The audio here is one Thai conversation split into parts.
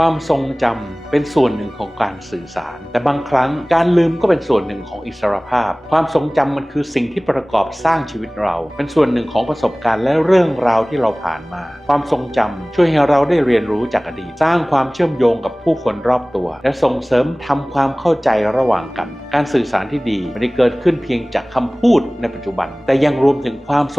ความทรงจำเป็นส่วนหนึ่งของการสื่อสาร แต่บางครั้งการลืมก็เป็นส่วนหนึ่งของอิสรภาพ ความทรงจำมันคือสิ่งที่ประกอบสร้างชีวิตเรา เป็นส่วนหนึ่งของประสบการณ์และเรื่องราวที่เราผ่านมา ความทรงจำช่วยให้เราได้เรียนรู้จากอดีต สร้างความเชื่อมโยงกับผู้คนรอบตัว และส่งเสริมทำความเข้าใจระหว่างกัน การสื่อสารที่ดีไม่ได้เกิดขึ้นเพียงจากคำพูดในปัจจุบัน แต่ยังรวมถึงความท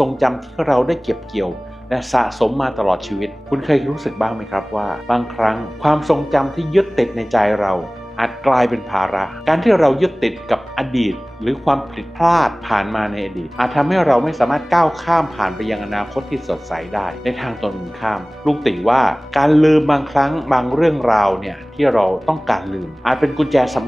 รงจำที่เราได้เก็บเกี่ยว และสะสมมาตลอดชีวิต คุณเคยรู้สึกบ้างไหมครับว่า บางครั้งความทรงจำที่ยึดติดในใจเราอาจกลายเป็นภาระ การที่เรายึดติดกับอดีต หรือความผิดพลาดผ่านมาในอดีต อาจทำให้เราไม่สามารถก้าวข้ามผ่านไปยังอนาคตที่สดใสได้ ในทางตรงข้าม ลูกติว่าการลืมบางครั้งบางเรื่องราวเนี่ยที่เราต้องการลืม อาจเป็นกุญแจส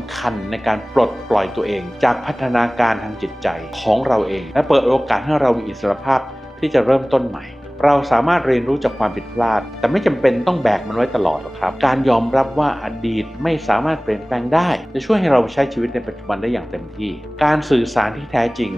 ำคัญในการปลดปล่อยตัวเอง จากพัฒนาการทางจิตใจของเราเอง และเปิดโอกาสให้เรามีอิสรภาพที่จะเริ่มต้นใหม่ เราสามารถเรียนรู้จากความผิดพลาด แต่ไม่จำเป็นต้องแบกมันไว้ตลอดหรอกครับ การยอมรับว่าอดีตไม่สามารถเปลี่ยนแปลงได้ จะช่วยให้เราใช้ชีวิตในปัจจุบันได้อย่างเต็มที่ การสื่อสารที่แท้จริง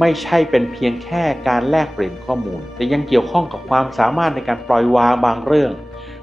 ไม่ใช่เป็นเพียงแค่การแลกเปลี่ยนข้อมูล แต่ยังเกี่ยวข้องกับความสามารถในการปล่อยวางบางเรื่อง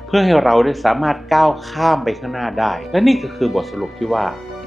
เพื่อให้เราได้สามารถก้าวข้ามไปข้างหน้าได้ และนี่ก็คือบทสรุปที่ว่า